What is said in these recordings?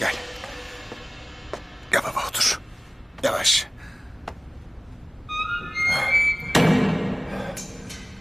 Gel. Gel baba otur. Yavaş.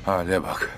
Hale bak.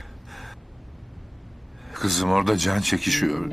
Kızım orada can çekişiyor.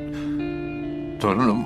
Torunum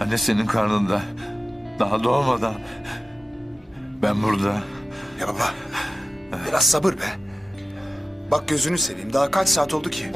annesinin karnında. Daha doğmadan. Ben burada. Ya baba. Biraz sabır be. Bak gözünü seveyim. Daha kaç saat oldu ki?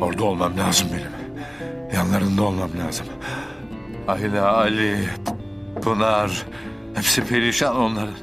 Orada olmam lazım benim. Yanlarında olmam lazım. Ayla, Ali, Pınar. Hepsi perişan onların.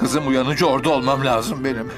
Kızım uyanınca orada olmam lazım benim.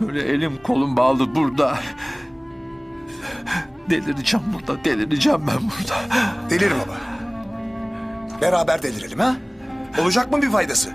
Böyle elim kolum bağlı burada. Delireceğim burada, delireceğim ben burada. Delir baba. Beraber delirelim ha? Olacak mı bir faydası?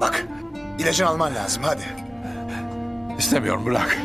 Bak ilacını alman lazım hadi. İstemiyorum bırak.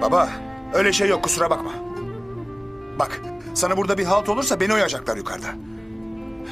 Baba öyle şey yok kusura bakma. Bak sana burada bir halt olursa beni oyacaklar yukarıda.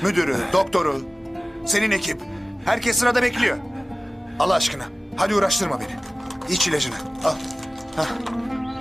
Müdürü, doktoru, senin ekip. Herkes sırada bekliyor. Allah aşkına hadi uğraştırma beni. İç ilacını al. Hah,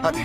hadi.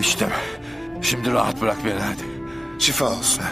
İşte şimdi rahat bırak beni hadi. Şifa olsun.